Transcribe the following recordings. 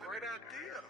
that deal.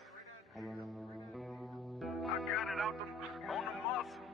I got it out the, on the muscle.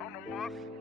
On the muscle.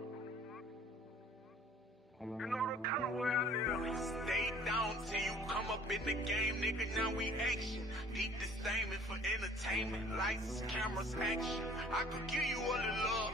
You know the kind of way I live. Stay down till you come up in the game, nigga. Now we action. Deep disdainment for entertainment. Lights, cameras, action. I could give you all the love,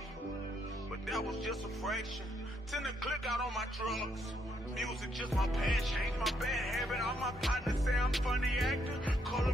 but that was just a fraction. Tend to click out on my drugs. Music just my passion. Ain't my bad habit. All my partners say I'm funny acting. Color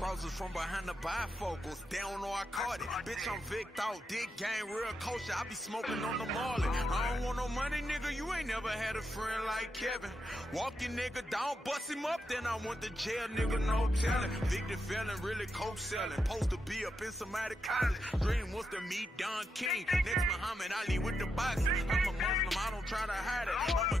crosses from behind the bifocals. They don't know I caught it. Bitch, I'm Vic out. Dick gang, real kosher. I be smoking on the Marlin. I don't want no money, nigga. You ain't never had a friend like Kevin. Walk your nigga down, bust him up, then I went to jail, nigga. No telling. Vic the felon, really coke selling. Supposed to be up in somebody college. Dream was to meet Don King. Next Muhammad Ali with the boxing. I'm a Muslim, I don't try to hide it. I'm a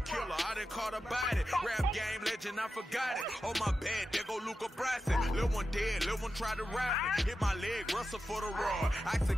killer, I done caught a body. Rap game legend, I forgot it. Oh my bad, there go Luca Brasi. Lil' one dead, lil' one tried to rap me. Hit my leg, Russell for the rod.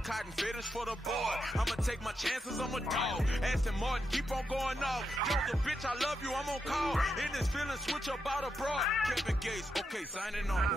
cotton finish for the board. I'ma take my chances, I'm a dog. Aston Martin, keep on going off. Yo, the bitch, I love you, I'm on call. In this feeling, switch about abroad. Kevin Gates, okay, signing off.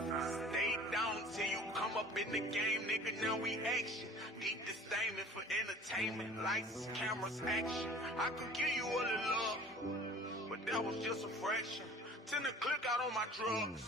Stay down till you come up in the game, nigga. Now we action. Deep disdainment for entertainment. Lights, cameras, action. I could give you all the love, but that was just a fraction. Tend to click out on my drugs.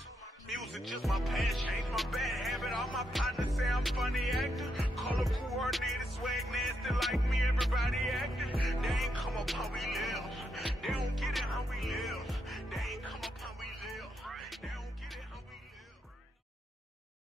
Music just my passion, ain't my bad habit. All my partners say I'm funny acting.